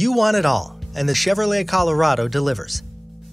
You want it all, and the Chevrolet Colorado delivers.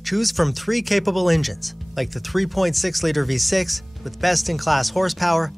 Choose from three capable engines, like the 3.6 liter V6 with best in class horsepower,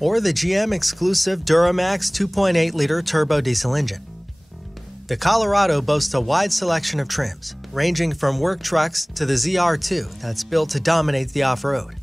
or the GM exclusive Duramax 2.8 liter turbo diesel engine. The Colorado boasts a wide selection of trims, ranging from work trucks to the ZR2 that's built to dominate the off road.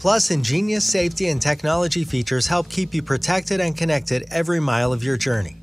Plus, ingenious safety and technology features help keep you protected and connected every mile of your journey.